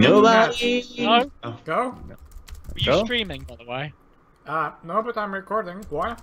Nobody. No? Oh, Go. Were you Go? streaming, by the way? Uh, no, but I'm recording. Why?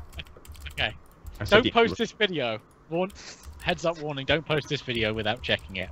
Okay. I said Don't post this video. Warn heads up warning, don't post this video without checking it.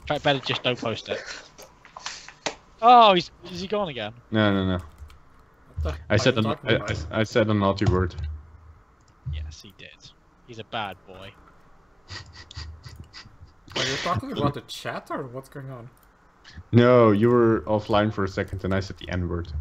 In fact, better just don't post it. Oh, he's is he gone again? No, no, no. I said you I. I, I said a naughty word. Yes, he did. He's a bad boy. Are you talking about the chat or what's going on? No, you were offline for a second, and I said the N word.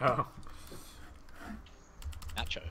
Oh. Nacho.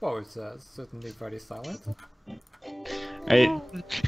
Well, it's uh, certainly very silent. Hey,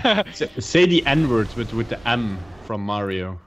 say the N word with with the M from Mario.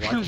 I'm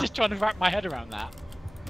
just trying to wrap my head around that.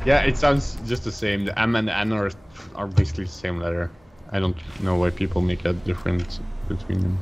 Yeah, it sounds just the same. The M and the N are are basically the same letter. I don't know why people make a difference between them.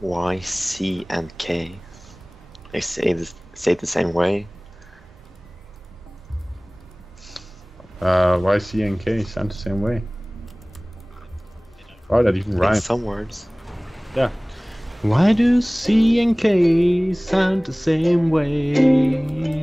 Y, C, and K. They say this, say the same way. Uh, Y, C, and K sound the same way. Wow, that even rhymes. some words. Yeah. Why do C and K sound the same way?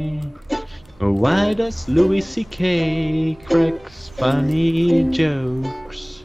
Why does Louis C.K. crack funny jokes?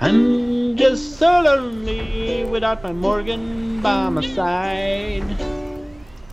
I'm just so lonely without my Morgan by my side.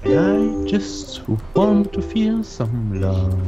And I just want to feel some love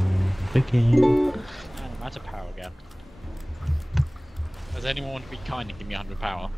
again. And I'm out of power again. Does anyone want to be kind and give me 100 power?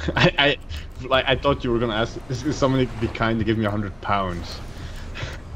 I, I, like, I thought you were gonna ask. Is is somebody be kind to give me a hundred pounds?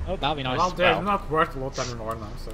Oh, that'd be nice. well, they're well. not worth a lot anymore now, so.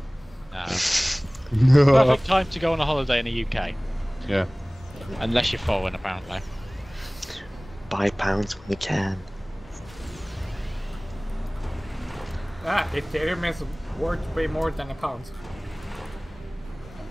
No. No. Perfect time to go on a holiday in the UK. Yeah. Unless you're foreign, apparently. Buy pounds when you can. Ah, Ethereum is worth way more than a pound.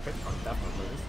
Bitcoin definitely is.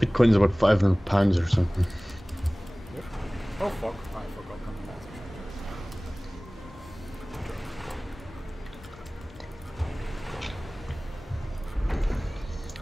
Bitcoin's about 500 pounds or something. Oh fuck, I forgot something else.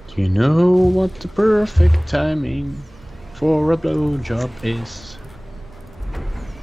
Do you know what the perfect timing for a blowjob is?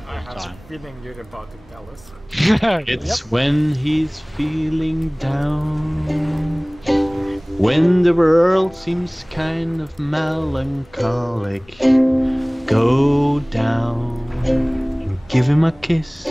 I have a feeling you're about to tell us. It's when he's feeling down. When the world seems kind of melancholic. Go down and give him a kiss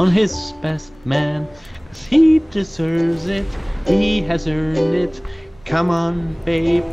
on his best man. Cause he deserves it, he has earned it. Come on, babe,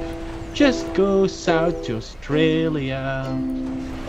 just go south to Australia.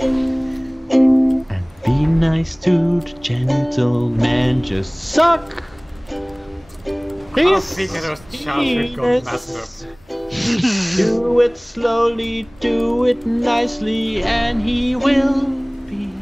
And be nice to the gentleman, just suck. I'll His think it was childhood gone penis. messed up. Do it slowly, do it nicely, and he will be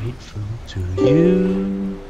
grateful to you.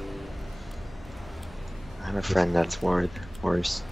I have a friend that's worth worse.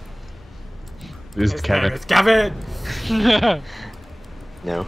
This His name is Kevin! No.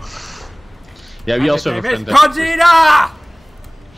Yeah, we And also have a friend is that.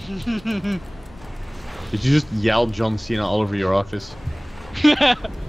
Gogeta! Did you just yell John Cena all over your office?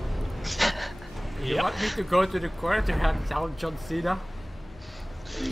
You want me to go to the court to have tell John Cena?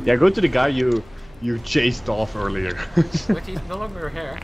Yeah, go to the guy you you chased off earlier. But he's no longer here.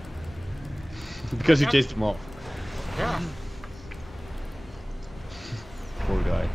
because you chased him off. Yeah. Poor guy.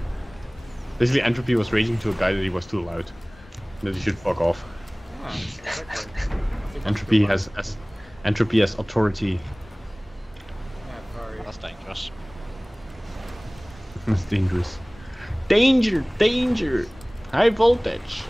Basically, Entropy was raging to a guy that he was too loud. That he should fuck off. yeah exactly. Entropy has, has Entropy has authority. Yeah, very. That's dangerous. That's dangerous. Danger! Danger! High voltage!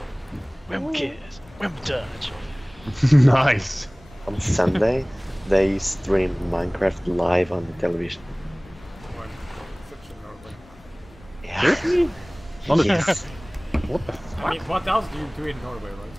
When kiss, when touch. nice! On Sunday, they stream Minecraft live on the television. What? Such a Norway. Yeah. Seriously? On the- Yes. What the I mean, what else do you do in Norway, right?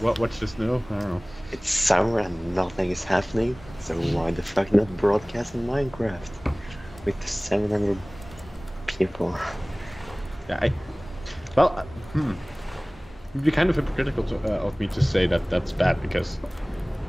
What? What's the snow? I don't know. It's summer and nothing is happening, so why the fuck not broadcast in Minecraft? With 700 people. Yeah, I. Well, uh, hmm. It'd be kind of hypocritical to, uh, of me to say that that's bad because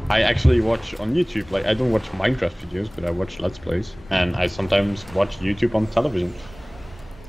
I actually watch on YouTube. Like I don't watch Minecraft videos, but I watch Let's Plays, and I sometimes watch YouTube on television.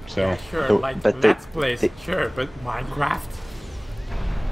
So Sure, No, like but Let's Plays, they- sure, but Minecraft?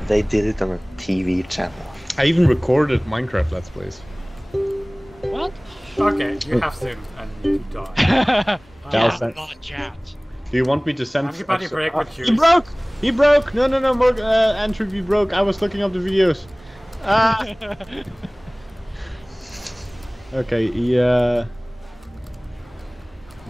They did it on a TV channel. I even recorded Minecraft Let's Plays. What? Okay, you have sinned and you die. Yeah, I'll yeah, send- not chat. Do you want me to send? Everybody episode- break with Ah, shoes. He broke. He broke. No, no, no. More, uh, entropy broke. I was looking up the videos. Ah. okay. He uh.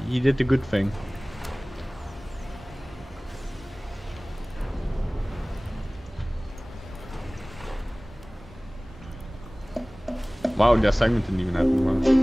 He did the good thing. Wow, the assignment didn't even happen. Wow.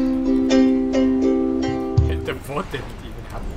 Vote didn't even happen.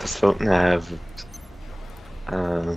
Does Fulton have uh,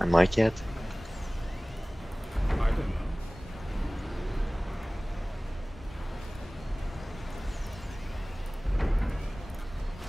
a mic yet? I don't know.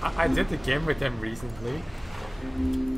I, I did the game with them recently.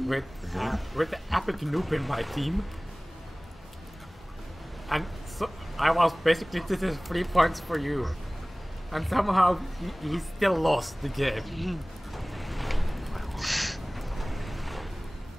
With uh, with the epic noob in my team. And so I was basically this is three points for you. And somehow he, he still lost the game.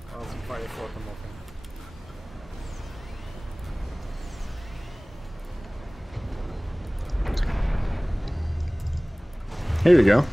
That was very fortunate of him. Here we go.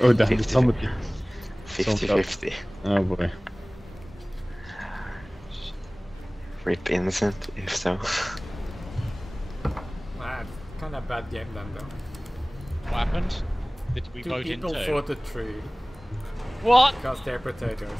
Oh, damn, Fifty. somebody. 50-50. Oh boy. Rip innocent, if so. Ah, it's kind of bad game then though. What happened? Did we Two vote people into? voted tree. What? because they're potatoes.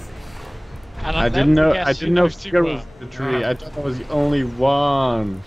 And I I'll didn't know. I didn't know those two Figure was the tree. I thought I was the only one.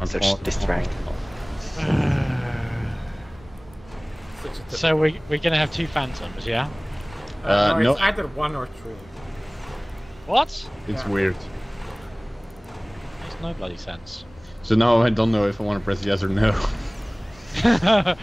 I'm Such a typ- So we we're gonna have two phantoms, yeah? Uh, no, no. it's either one or three. What? It's Yeah. weird. Makes no bloody sense. So now I don't know if I want to press yes or no.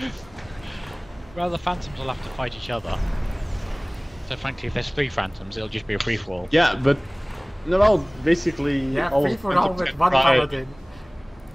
well, the phantoms will have to fight each other. So frankly, if there's three phantoms, it'll just be a free for all. Yeah, but no, well, basically, Yeah, all free for all with one try- paladin.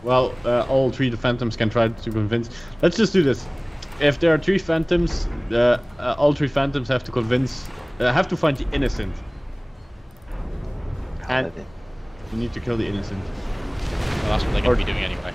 Well, uh, all three the phantoms can try to convince. Let's just do this. If there are three phantoms, uh, uh, all three phantoms have to convince, uh, have to find the innocent. And you need to kill the innocent. Well, that's what they're going to be doing anyway.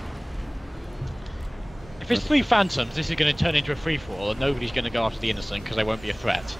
If it's three phantoms, this is going to turn into a free for all, and nobody's going to go after the innocent because they won't be a threat.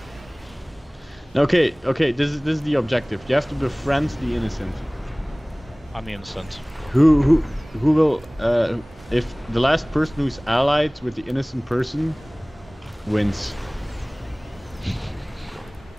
Okay, okay, this is this is the objective. You have to befriend the innocent. I'm the innocent. Who who who will uh, if the last person who's allied with the innocent person wins.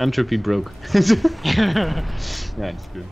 Entropy broke. yeah, it's good.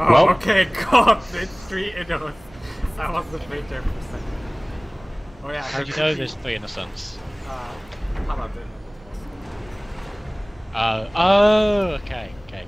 Oh, Well- okay, God, it's three innocents. That was the traitor for a second. Oh yeah, How do you know there's three innocents? Uh, paladin. Uh, oh, okay, okay, okay.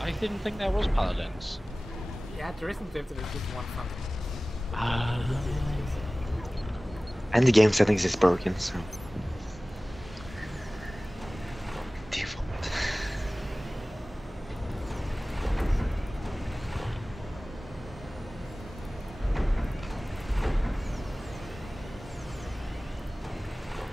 I didn't think there was paladins. Yeah, there isn't if there's just one phantom. Ah. And the game settings is broken, so.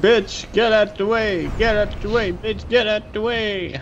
Bitch! Get out the way! Get out the way, bitch! Get out the way!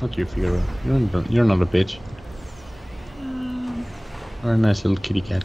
Not you, Figaro. You're not, you're not a bitch. Um. You're a nice little kitty cat.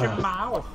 Such a mouth.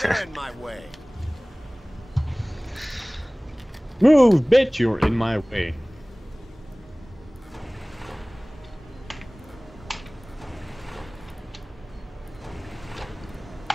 They're in my way. Move, bitch! You're in my way.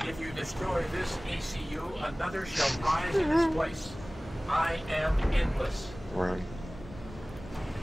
If you destroy this ACU, another shall rise in its place. I am endless. Run.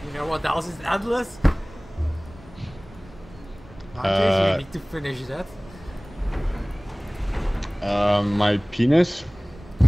You know what else is endless? Uh, you need to finish that. Um, my penis.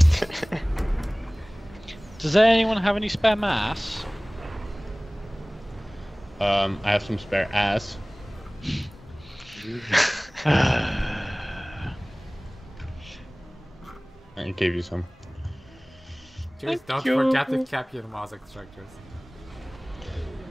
Does anyone have any spare mass? Um, I have some spare ass. I gave you some. Just don't you. forget to cap your mass extractors.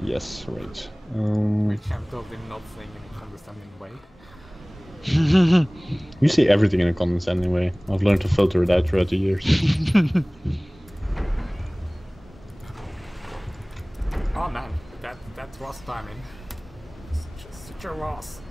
Yes, right. Um, Which I'm totally not saying in a condescending way. you see everything in a condescending way. I've learned to filter it out throughout the years. Oh man, that that was timing. Such a, such a loss.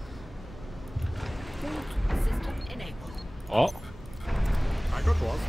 System enabled. Oh, I got was.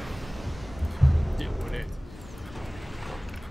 Deal with it.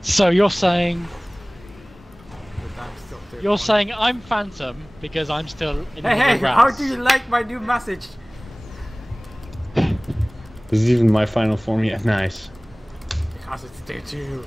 so you're saying you're one. saying I'm Phantom because I'm still in the Hey hey, middle how do you like my new message? this is even my final form yet. Nice. Because it's tier two.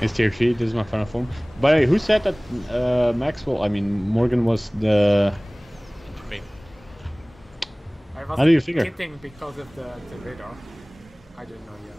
It's tier 3, this is my final form. By the way, who said that uh, Maxwell, I mean Morgan was the... I was How do you figure? kidding because of the, the radar. I didn't know yet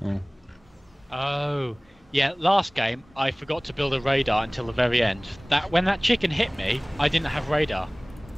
who was. Oh. Oh, yeah. Last game, I forgot to build a radar until the very end. That when that chicken hit me, I didn't have radar.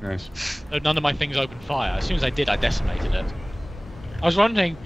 Nice. So none of my things opened fire. As soon as I did, I decimated it. I was wondering,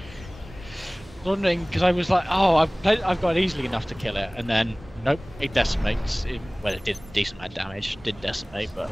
wondering because I was like, oh, I've played, I've got easily enough to kill it, and then nope, it decimates. It, well, it did decent amount of damage. Did decimate, but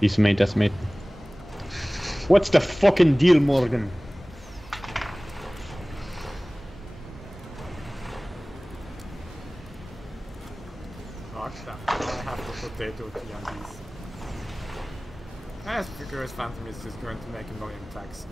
Decimate, decimate. What's the fucking deal, Morgan? Fuck that. I have the potato key on these. As because Phantom is just going to make a million attacks.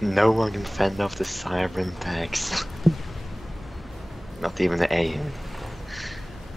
No one can fend off the siren tags. Not even the A.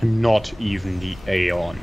Not even the Aeon.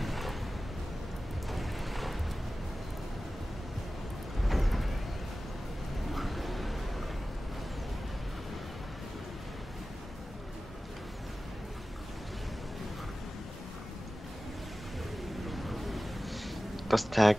Does tag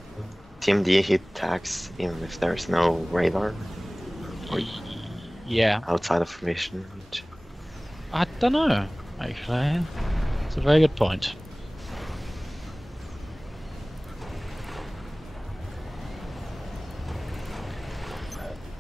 TMD hit tags even if there's no radar yeah, outside of vision? I don't know. Actually, it's a very good point.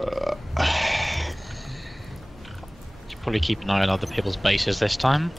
Should probably keep an eye on other people's bases this time.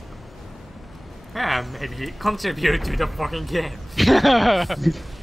Yeah, maybe contribute to the fucking game.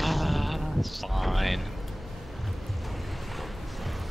Ah, fine.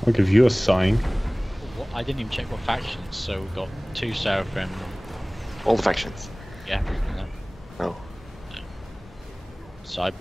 I'll give you a sign. What, I didn't even check what factions, so we've got two Seraphim. All the factions. Yeah, no, Oh. Cyber.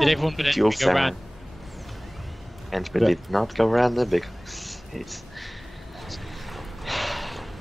Did everyone but Dual go seven. around? Entry Yeah. did not go around random because he's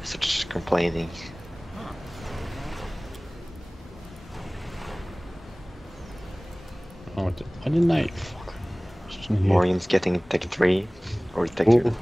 such complaining. Oh, d- why didn't I? Fuck. Just in here. Morgan's getting tech 3 or tech Oh. 2.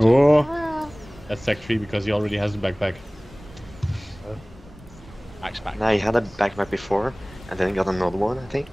Oh! That's Tech 3 because he already has a backpack. Max back. Now he had a backpack before and then got another one, I think.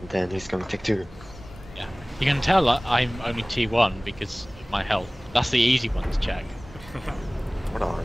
And then he's going to tech 2. Yeah. You can tell that I'm only T1 because of my health. That's the easy one to check. Hold on.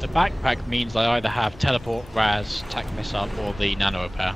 The backpack means I either have teleport, Raz, tac missile, or the nano repair.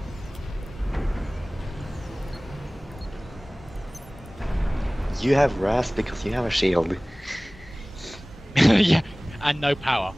You have Raz because you have a shield. yeah, and no power.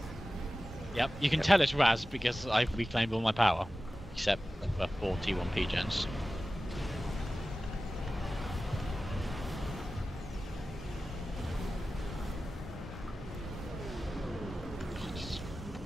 Yep, you can tell it's Raz because I've reclaimed all my power, except for 41 P gens.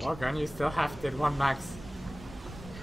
Morgan, you still have did one max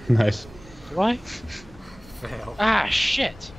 Nice. Do I? fail. Ah, shit!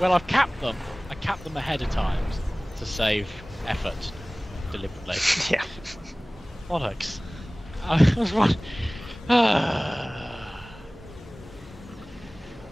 Well, I've capped them. I capped them ahead of time to save effort deliberately. Yeah. Bollocks. I was right.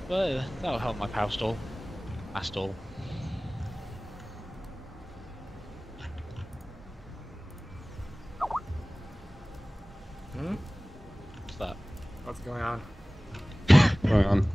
but that'll help my power stall. My stall. Hmm? What's that? What's going on? Going on.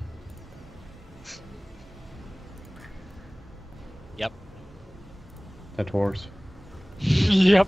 Yep. That horse. yep.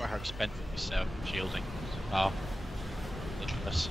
Or how expensive is uh, shielding are. Ridiculous.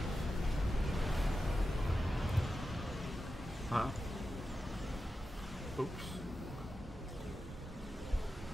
Huh? Oops.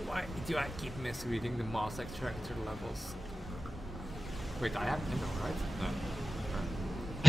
Why do I keep misreading the mass extractor levels? Wait, I have Endo, right? No.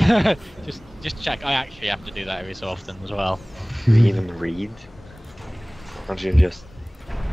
just just check. I actually have to do that every so often as well. You even read? Aren't you just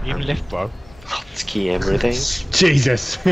Even lift, bro. hotkey everything? Jesus!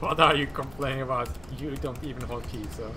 What are you complaining about? You don't even hold keys, so.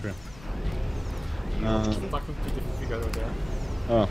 True. Uh, Talking to the figure over there. oh.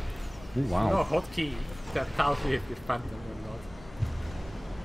Ooh, No Wow. hotkey that tells you if you're phantom or not.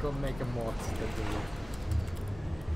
Go make a mod that do it.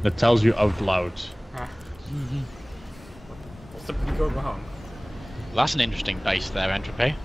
That tells you out loud. Possibly go wrong. Well, that's an interesting base there, Entropy.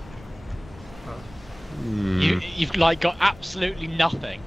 Hmm. You, you've like got absolutely nothing.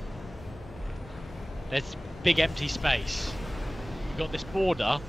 There's big empty space. You've got this border,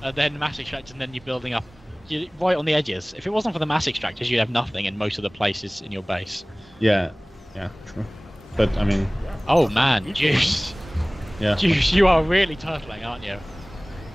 and then mass extractors, and then you're building up. You're right on the edges. If it wasn't for the mass extractors, you'd have nothing in most of the places in your base. Yeah. Yeah, true. But, I mean, Oh man, Juice, yeah. Juice, you are really turtling, aren't you?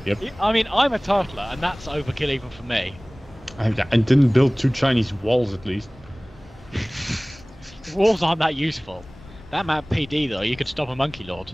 Yep. Y- I mean, I'm a turtler, and that's overkill even for me. I, I didn't build two Chinese walls at least. Walls aren't that useful. That map PD though, you could stop a monkey lord.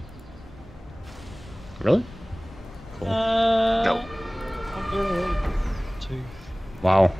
Really? Cool. Uh, No. Two. wow.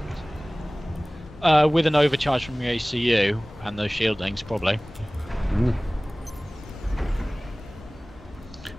Uh, with an overcharge from your ACU and those shieldings, probably. Mm.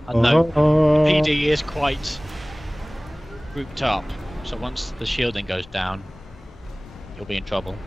And no, Oh. PD is quite grouped up, so once the shielding goes down, you'll be in trouble.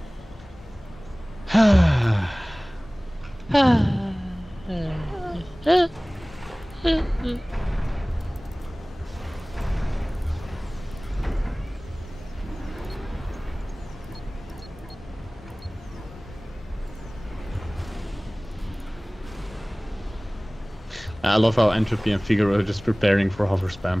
I love how Entropy and Figaro are just preparing for hover spam.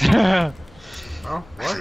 Oh, what?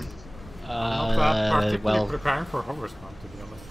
I'm not Uh, that particularly well, preparing for hover spam, to be honest.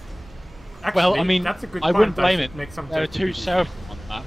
Actually, well, I mean, that's a good I point. wouldn't blame should it. Make some There are dirty two videos. seraphim on that.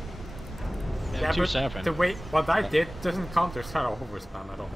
There Yeah, are two but seraphim. the way what I did doesn't counter Sarah hover spam at all.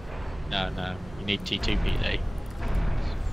No, no, you need T2 PD.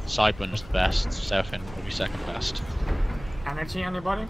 Cybran's the best, Seraphim will be second best. Energy, anybody?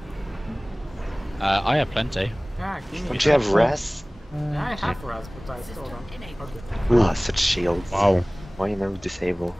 Uh, I have plenty. Yeah, Don't you have Raz? Yeah, I have Raz, but I still don't. Okay. Ah, such shields. Wow. Why no disable?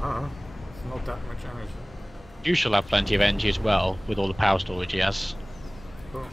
Uh-huh. It's not that much energy. You shall have plenty of energy as well, with all the power storage he has. Cool.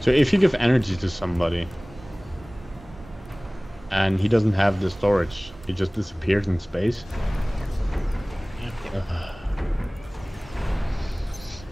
So if you give energy to somebody and he doesn't have the storage, he just disappears in space.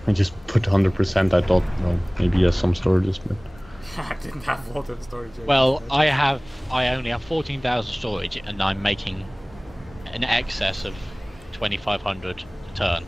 I just put 100%. I thought, well, maybe he has some storages, but I didn't have water storage. Well, I have, I only have 14,000 storage, and I'm making an excess of 2,500 a turn.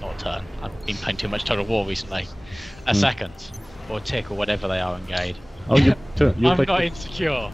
Not a turn. I've been playing too much Total War recently. A Hmm. second. or tick or whatever they are engaged. Oh, you too. You I'm not insecure.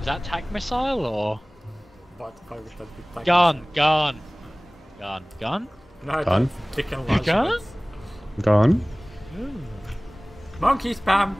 Is that tac missile or What? Why would that be like gun? Gun. Gun. Gun. No, Gun? that's chicken launchers. Gone. Monkey spam!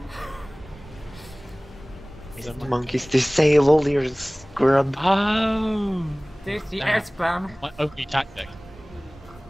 Is it my- Monkeys disable your scrub. Oh. There's the air spam. My only tactic.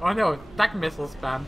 Oh no, tac missile spam.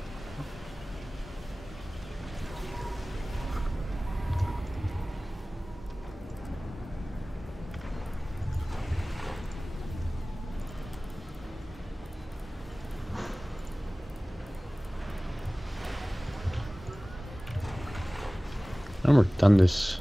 I've never done this.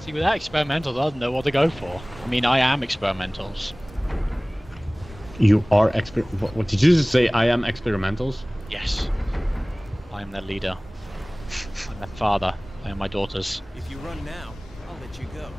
See, without experimentals, I don't know what to go for. I mean, I am experimentals. You are exper. What, what did you just say? I am experimentals. Yes. I am their leader. I'm their father. I am my daughters. If you run now, I'll let you go.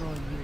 You.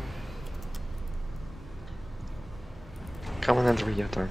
Come on, Andrew, your turn.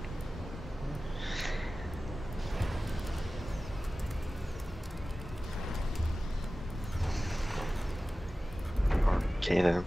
Okay then.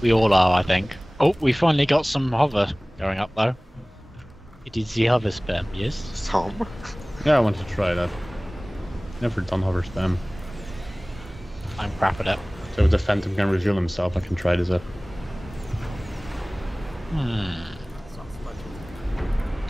We all are, I think. Oh, we finally got some hover going up though. It is the hover spam, yes? Some. Yeah, I want to try that. Never done hover spam. I'm crap at it. So if the Phantom can reveal himself, I can try this up. Hmm. Sounds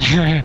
legit.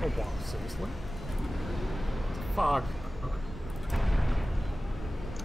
Oh wow, seriously? Fuck.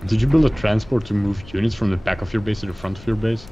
Did you build a transport to move units from the back of your base to the front of your base?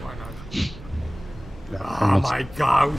Why not? Yeah, Oh not- my god!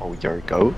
Oh, your goat?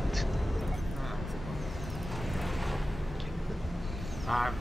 Um,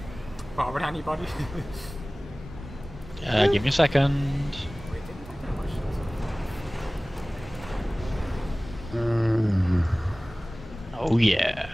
forward anybody? uh, give me a second. Wait, didn't I get my shit? Mm, Oh yeah.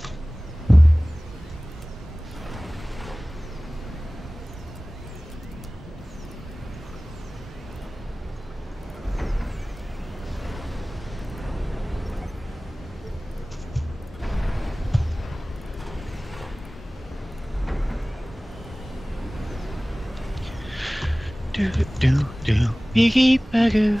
Do do do. Biggie bagoo.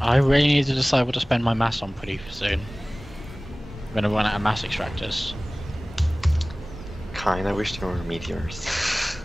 I really need to decide what to spend my mass on pretty soon. I'm gonna run out of mass extractors. Kinda wish there were meteors.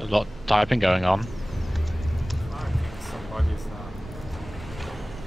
A lot of typing going on. I think somebody's uh,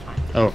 trying to Oh.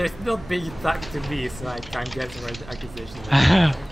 Accuse somebody else. And there's no big attack to me, so I can't get where the accusation is.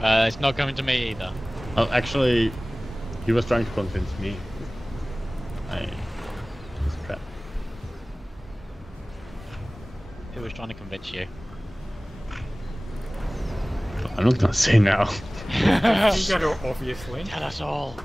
Uh, it's not coming to me either. well, actually, he was trying to convince me. I. It's a trap. Who was trying to convince you? I'm not gonna say now. You gotta obviously. Tell us all.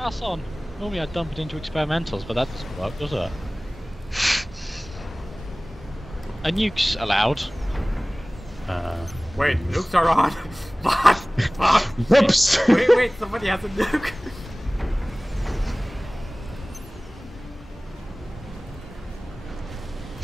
To spend my mass on. Normally I'd dump it into experimentals, but that doesn't work, does it? A nuke's allowed. Uh, Wait, nukes are on. what? Fuck. whoops! Wait, wait, somebody has a nuke.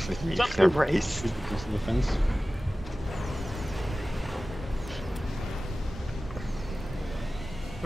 With nuclear race. Because the fence.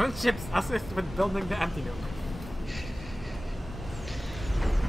Gun ships assist with building the anti-nuke.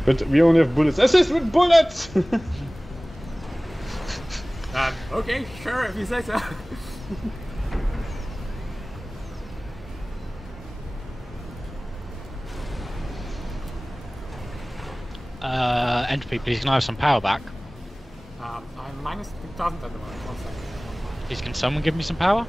But we only have bullets. Assist with bullets! Um, okay, sure, if you say so. Uh, entropy, please can I have some power back? um, I'm minus 2000 at the moment. One second. Please can someone give me some power?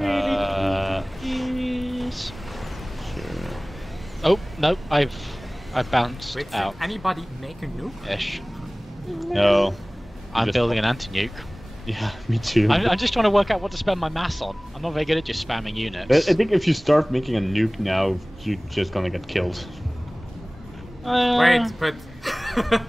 Uh, sure. Oh, no, I've I've bounced Wait, out anybody make a nuke? ish. No. I'm building an anti-nuke. Yeah, me too. I'm, I'm just trying to work out what to spend my mass on. I'm not very good at just spamming units. I I think if you start making a nuke now, you're just gonna get killed. Uh, Wait, but...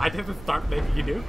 I didn't start making a nuke.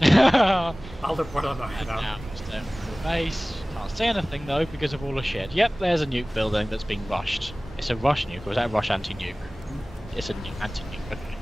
Now, I'll report on that now. just uh, base. Can't say anything though because of all the shit. Yep, there's a nuke building that's being rushed. It's a rush nuke, or is that a rush anti-nuke? It's a nu- anti-nuke. Okay.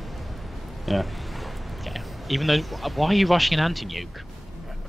Yeah. okay. Even though, why are you rushing an anti-nuke?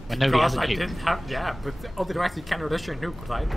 When nobody Because has a I nuke. didn't have... Yeah, but otherwise you can't rush your nuke, right?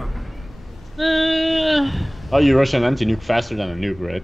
Uh, Oh, you rush an anti-nuke faster than a nuke, right?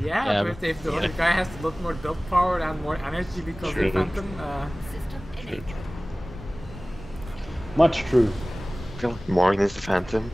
Yeah, Yeah, but but- if the yeah. other guy has a lot more build power and more energy because True. of Phantom, uh, System. Much true. I feel like Morgan is the Phantom.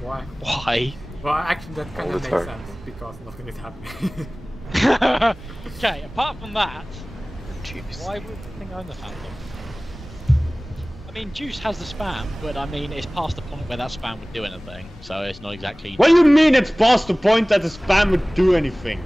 why? why? Well, actually that kind All of makes time. sense because nothing is happening. okay, apart from that, Jeez. why would you think I'm the Phantom? I mean, Juice has the spam, but I mean, it's past the point where that spam would do anything, so it's not exactly. What do you mean it's past the point that the spam would do anything?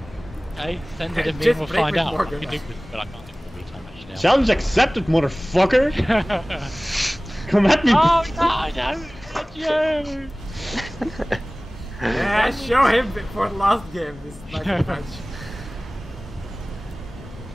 Okay, send it Okay, in me and we'll find out. Morgan. I can do, but I can't do it every time actually. now. Challenge accepted, motherfucker! Come at me! oh no, no, you! yeah, show him before the last game. This is like a match.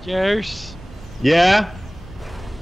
Juice, Yeah?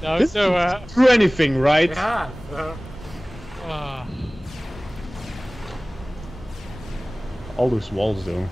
don't This do doesn't it. do anything, right? Yeah, so, Ah. All those walls, though.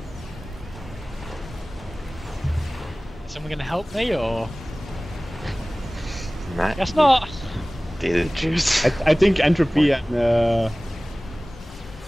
Is someone gonna help me or? Matt Guess not. did it, juice. I, I think Entropy and uh,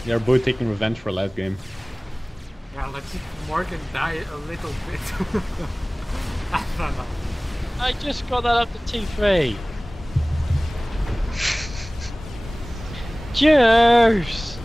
they are both taking revenge for last game. yeah, let's Morgan die a little bit. I don't know. I just got that up to T3. Juice!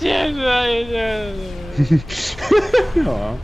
Aw.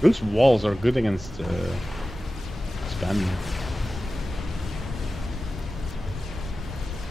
Those walls are good against uh, spam.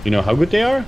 You know how good they are?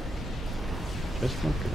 Just not good.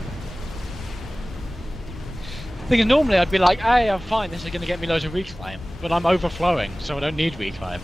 Because normally I'd be like, hey, I'm fine, this is going to get me loads of reclaim. But I'm overflowing, so I don't need reclaim.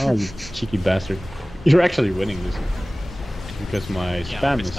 Oh, you cheeky bastard. You're actually winning this. Because my Yeah, spam is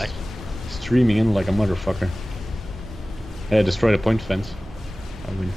streaming in like a motherfucker. Yeah, destroy the point fence. I win.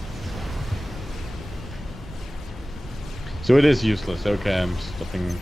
So it is useless. Okay, I'm stopping.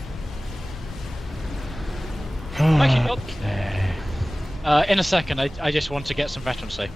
Actually, Okay. Uh, in a second, I, I just want to get some veterancy.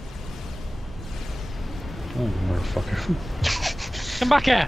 Oh, motherfucker. Come back here!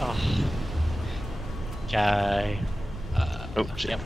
Oh. Okay. Uh, Oh, shit. yep.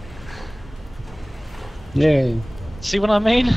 Yay. See what I mean?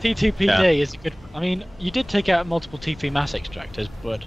T2PD Yeah. is a good. I mean, you did take out multiple T3 mass extractors, but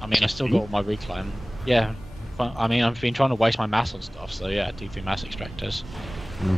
I mean, I still hmm? got all my reclaim. Yeah. I mean, I've been trying to waste my mass on stuff, so yeah, T3 mass extractors. Hmm.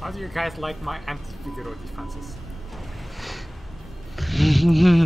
How do you guys like my anti-Figaro defenses?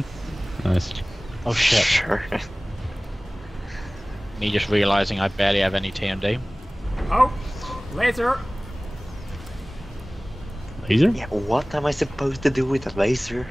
Nice. Oh shit! Sure. Me just realizing I barely have any TMD. Oh, laser! Laser? Yeah, what am I supposed to do with a laser?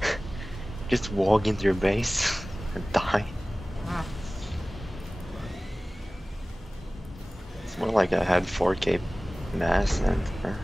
Just walk into your base and die. Ah. It's more like I had 4k mass and. uh,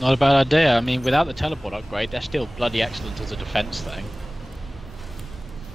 Not a bad idea. I mean, without the teleport upgrade, they're still bloody excellent as a defense thing.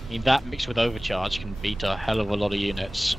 I mean, that mixed with overcharge can beat a hell of a lot of units.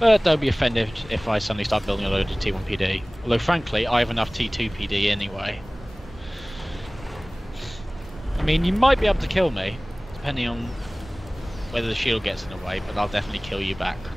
But don't be offended if I suddenly start building a load of T1 PD. Although, frankly, I have enough T2 PD anyway. I mean, you might be able to kill me, depending on whether the shield gets in the way, but I'll definitely kill you back.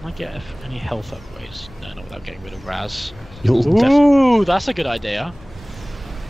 Can I get any health upgrades? No, not without getting rid of RAS. You'll Ooh, that's a good idea.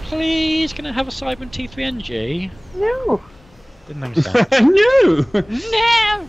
Please, can I have a Cyber T3NG? No! Didn't think so. no! no!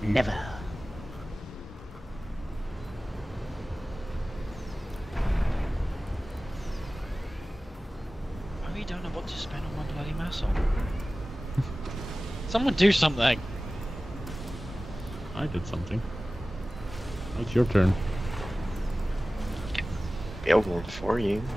Never. I really don't know what to spend all my bloody mass on. Someone do something. I did something. Now It's your turn. Build one for you.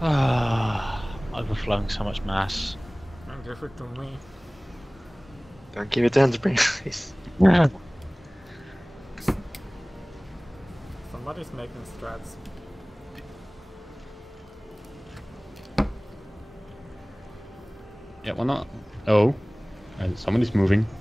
Ah, overflowing so much mass. And give it to me. Don't give it to Enterprise. Somebody's making strats. Yeah, why not? Oh. And somebody's moving.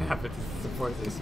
Yeah, but it's a support issue.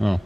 Oh.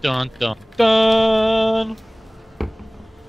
Dun dun dun!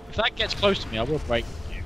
If that gets close to me, I will break you.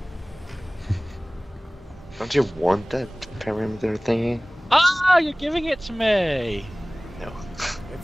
Don't you want that perimeter thingy? Ah, you're giving it to me!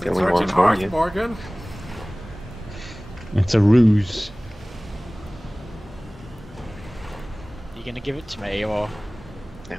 No. It's The a only one Trojan for you. Morgan. It's a ruse. You gonna give it to me, or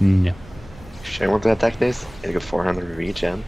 no. Should I want to attack this? It'll go 400 regen.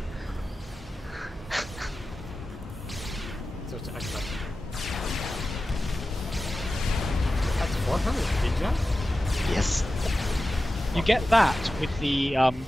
You get that with the um,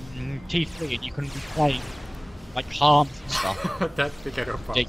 T3, and you can be playing like harms and stuff. That's the ghetto part. Dig.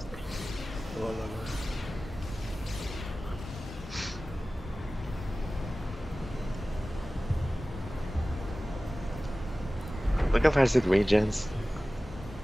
Look how fast it regens.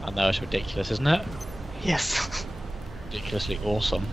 I know it's ridiculous, isn't it? Yes. Ridiculously awesome.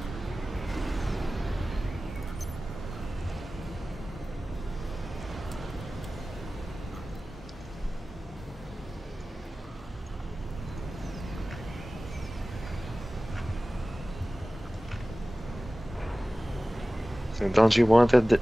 Don't you want the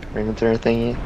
perimeter thingy?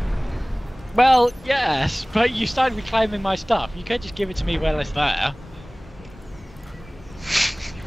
Well, yes, but you started reclaiming my stuff. You can't just give it to me while it's there.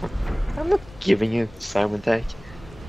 I'm not giving you Simon Tech.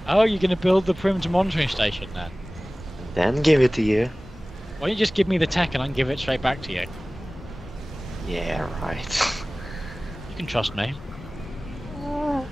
Oh, you're gonna build the perimeter monitoring station then? Then give it to you. Why don't you just give me the tech and I can give it straight back to you? Yeah, right. You can trust me. Uh.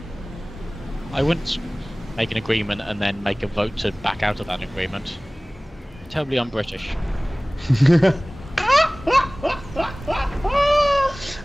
I wouldn't make an agreement and then make a vote to back out of that agreement. Terribly un-British.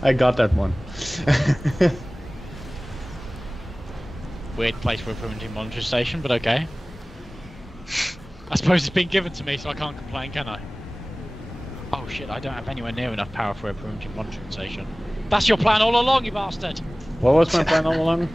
I got that one. Weird place for a primitive monitoring station, but okay. I suppose it's been given to me, so I can't complain, can I? Oh shit, I don't have anywhere near enough power for a primitive monitoring station. That's your plan all along, you bastard! what was my plan all along?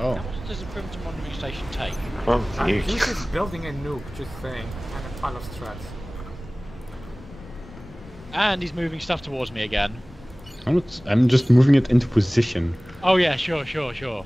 Oh. How much does a perimeter monitoring station take? Oh, Uh, dear. he's building a nuke, just saying, and a pile of strats. And he's moving stuff towards me again. I'm not. I'm just moving it into position. Oh yeah, sure, sure, sure.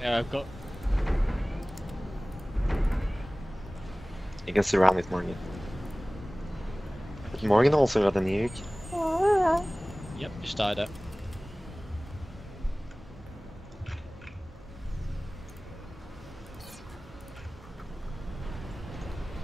Yeah, I've got. You can surround it, Morgan. But Morgan also got a nuke. Yep, just started it.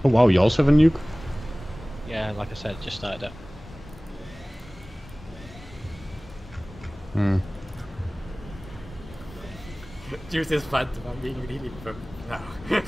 Oh wow, you also have a nuke? Yeah, like I said, just started it. Hmm. Juice is phantom, I'm being really pumped now.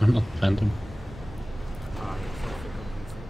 I'm not phantom. Ah, it's so convincing.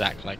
Exactly.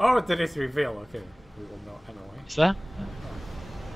Oh, did it reveal, okay. We will know anyway. Is there?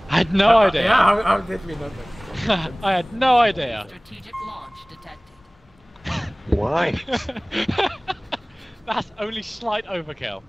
I had no Uh, idea. Yeah, how, how did we not know? I had no idea. Strategic launch detected. Why? That's only slight overkill.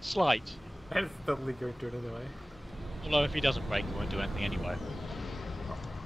Slight. It's totally going to it anyway. Although if he doesn't break, he won't do anything anyway.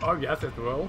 Oh yes, it will.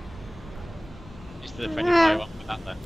Is the friendly fire off with that then?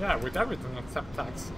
Yeah, with everything except tax.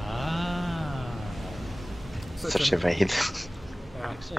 Ah. Such a vaid. Yeah. I see.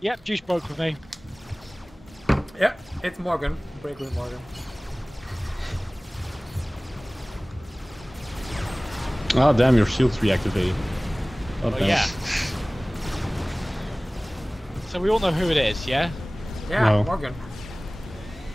Yep, juice broke with me. Yep, it's Morgan. Break with Morgan. Ah, damn, your shield's reactivated. Oh, Oh yeah. So we all know who it is, yeah? Yeah, No. Morgan.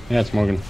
Yeah, it's Morgan.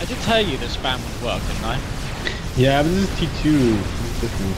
I did tell you that spam would work, didn't I? Yeah, but this is T2. It's different.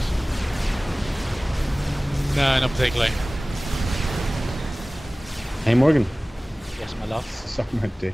No, not particularly. Hey, Morgan. Yes, my love. Suck my dick.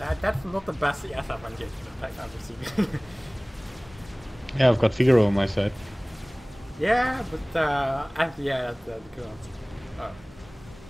Uh, that's not the best ASF engagement I've ever seen. Yeah, I've got Figaro on my side. yeah, but uh, and yeah, that's uh, the current. Oh.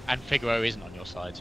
And Figaro isn't on your side.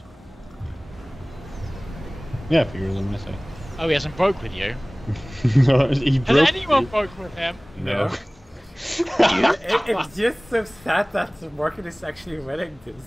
Yeah, Figaro's on my side. Oh, he hasn't broke with you. no, he Has broke. anyone broke with him? No. it, it's just so sad that Morgan is actually winning this.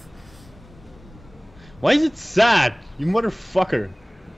Why is it sad? You motherfucker.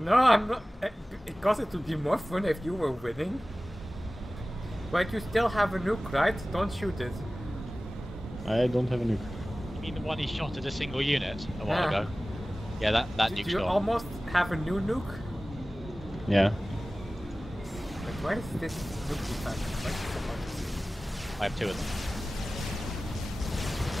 No, I'm not. Because it would be more fun if you were winning. But you still have a nuke, right? Don't shoot it. I don't have a nuke. You mean the one he shot at a single unit a while Yeah. ago? Yeah, that, that Do nuke's you gone. almost have a new nuke? Yeah. Like, where is this nuke defense? Why is so hard to see? I have two of them.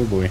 Oh boy.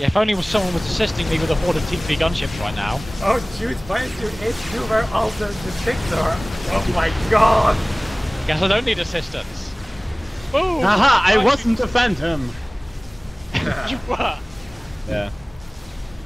Yeah, if only someone was assisting me with a horde of T3 gunships right now. Oh, shoot, why is your HQ where all the, the things? Oh my god! Guess I don't need assistance. Boom! Haha, I wasn't a phantom! You were. Yeah.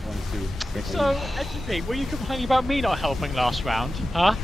One, two, three. So, Entropy, were you complaining about me not helping last round? Huh?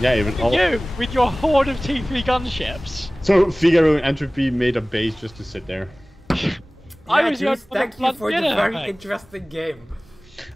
yeah, even all. You, with your horde of T3 gunships. So Figaro and Entropy made a base just to sit there. I Yeah, was the dude, only one thank you plugged for the very mate. interesting game.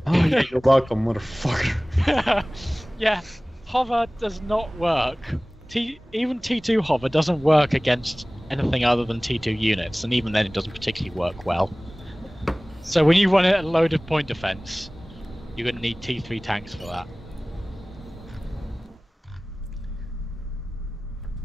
Oh, yeah, you're welcome, motherfucker. yeah, hover does not work. T even T2 hover doesn't work against anything other than T2 units, and even then it doesn't particularly work well. So when you run it at a load of point defense, you're going to need T3 tanks for that.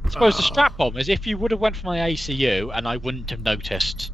I suppose the oh. strap problem is if you would have went for my ACU and I wouldn't have noticed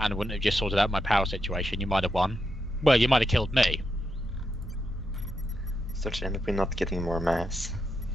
and wouldn't have just sorted out my power situation, you might have won. Well, you might have killed me. Such entropy not getting more mass.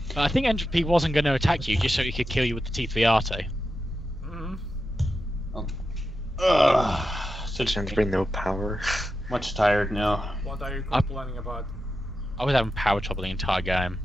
But I think Entropy wasn't going to attack you just so he could kill you with the T3RT. Mhm. Ugh, Such such entropy no power. much tired now. What are you I- complaining about? I was having power trouble the entire game.